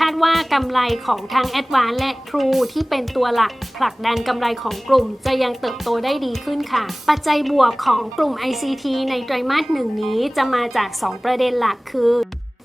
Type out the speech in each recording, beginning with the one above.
คาดว่ากำไรของทั้ง a d v a n c e และ True ที่เป็นตัวหลักผลักดันกำไรของกลุ่มจะยังเติบโตได้ดีขึ้นค่ะ ปัจจัยบวกของกลุ่ม ICT ในไตรมาสหนึ่งนี้จะมาจาก 2 ประเด็นหลักคือ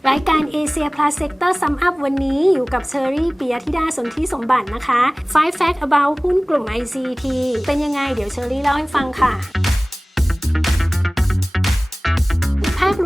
รายการ Asia Plus Sector Sum Up วันนี้อยู่กับเชอรี่ปิยธิดาสนธิสมบัตินะคะ Five Fact About หุ้นกลุ่ม ICT เป็นยังไงเดี๋ยวเชอรี่เล่าให้ฟังค่ะ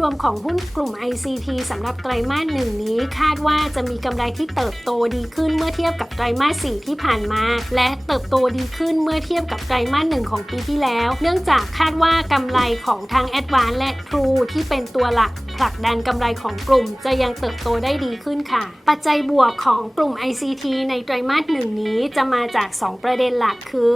วมของหุ้นกลุ่ม ICT สำหรับไตรมาสหนึ่งนี้ คาดว่าจะมีกำไรที่เติบโตดีขึ้นเมื่อเทียบกับไตรมาส 4 ที่ผ่านมา และเติบโตดีขึ้นเมื่อเทียบกับไตรมาสหนึ่งของปีที่แล้ว เนื่องจากคาดว่ากำไรของทั้ง a d v a n c e และ True ที่เป็นตัวหลักผลักดันกำไรของกลุ่มจะยังเติบโตได้ดีขึ้นค่ะ ปัจจัยบวกของกลุ่ม ICT ในไตรมาสหนึ่งนี้จะมาจาก 2 ประเด็นหลักคือ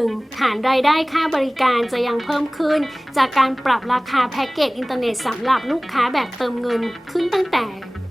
1. ฐานรายได้ค่าบริการจะยังเพิ่มขึ้น จากการปรับราคาแพ็กเกจอินเทอร์เน็ตสำหรับลูกค้าแบบเติมเงินขึ้นตั้งแต่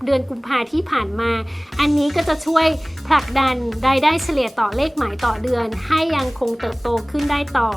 เดือนกุมภาที่ผ่านมา อันนี้ก็จะช่วยผลักดันรายได้เฉลี่ยต่อเลขหมายต่อเดือน ให้ยังคงเติบโตขึ้นได้ต่อ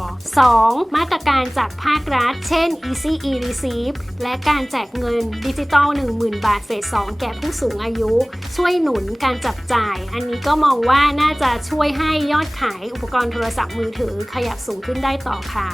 2. มาตรการจากภาครัฐ เช่น Easy e Receive และการแจกเงินดิจิตอล10,000 บาทเฟส2แก่ผู้สูงอายุ ช่วยหนุนการจับจ่าย อันนี้ก็มองว่าน่าจะช่วยให้ยอดขายอุปกรณ์โทรศัพท์มือถือขยับสูงขึ้นได้ต่อค่ะ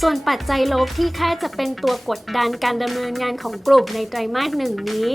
ส่วนปัจจัยลบที่คาดจะเป็นตัวกดดันการดำเนินงานของกลุ่มในไตรมาสหนึ่งนี้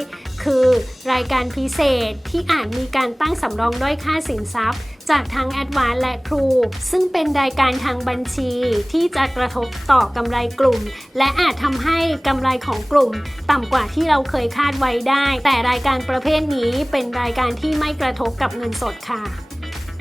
คือรายการพิเศษที่อาจมีการตั้งสำรองด้อยค่าสินทรัพย์ จากทาง a d v a n c e และ True ซึ่งเป็นรายการทางบัญชีที่จะกระทบต่อกำไรกลุ่ม และอาจทำให้กำไรของกลุ่ม ต่ำกว่าที่เราเคยคาดไว้ได้ แต่รายการประเภทนี้เป็นรายการที่ไม่กระทบกับเงินสดค่ะ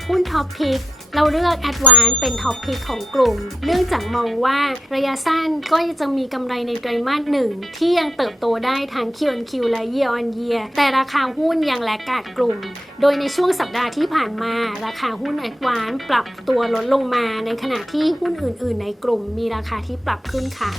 หุ้นท็อปพิก เราเลือก a d v a n c e เป็นท็อปพิกของกลุ่ม เนื่องจากมองว่าระยะสั้นก็จะมีกำไรในไตรมาสหนึ่งที่ยังเติบโตได้ทั้ง Q on Q และ Year on Year แต่ราคาหุ้นยังแลกกาดกลุ่ม โดยในช่วงสัปดาห์ที่ผ่านมา ราคาหุ้น a d v a n c e ปรับตัวลดลงมา ในขณะที่หุ้นอื่น ๆ ในกลุ่ม มีราคาที่ปรับขึ้นค่ะ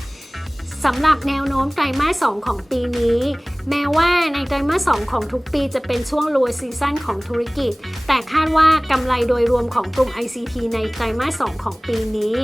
สำหรับแนวโน้มไตรมาส 2 ของปีนี้ แม้ว่าในไตรมาส 2 ของทุกปีจะเป็นช่วง low season ของธุรกิจ แต่คาดว่ากำไรโดยรวมของกลุ่ม ICT ในไตรมาส 2 ของปีนี้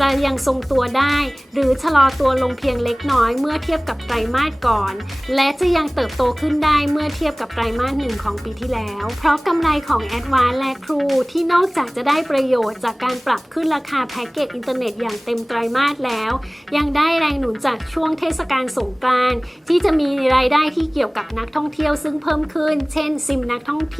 จะยังทรงตัวได้ หรือชะลอตัวลงเพียงเล็กน้อยเมื่อเทียบกับไตรมาสก่อน และจะยังเติบโตขึ้นได้เมื่อเทียบกับไตรมาส1ของปีที่แล้ว เพราะกำไรของ a d v a n c e และ True ที่นอกจากจะได้ประโยชน์จากการปรับขึ้นราคาแพ็กเกจอินเทอร์เน็ตอย่างเต็มไตรมาสแล้ว ยังได้แรงหนุนจากช่วงเทศกาลสงกรานต์ที่จะมีรายได้ที่เกี่ยวกับนักท่องเที่ยวซึ่งเพิ่มขึ้น เช่น ซิมนักท่องเ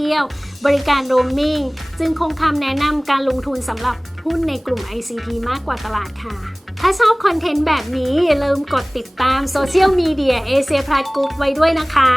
ที่ยว บริการโรมมิ่ง จึงคงคำแนะนำการลงทุนสำหรับหุ้นในกลุ่ม ICT มากกว่าตลาดค่ะ ถ้าชอบคอนเทนต์แบบนี้อย่าลืมกดติดตามโซเชียลมีเดีย Asia Plus Group ไว้ด้วยนะคะ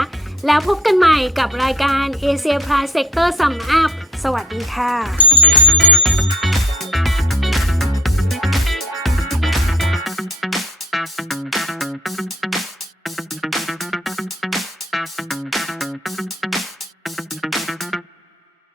แล้วพบกันใหม่กับรายการ Asia Plus Sector Sum Up สวัสดีค่ะ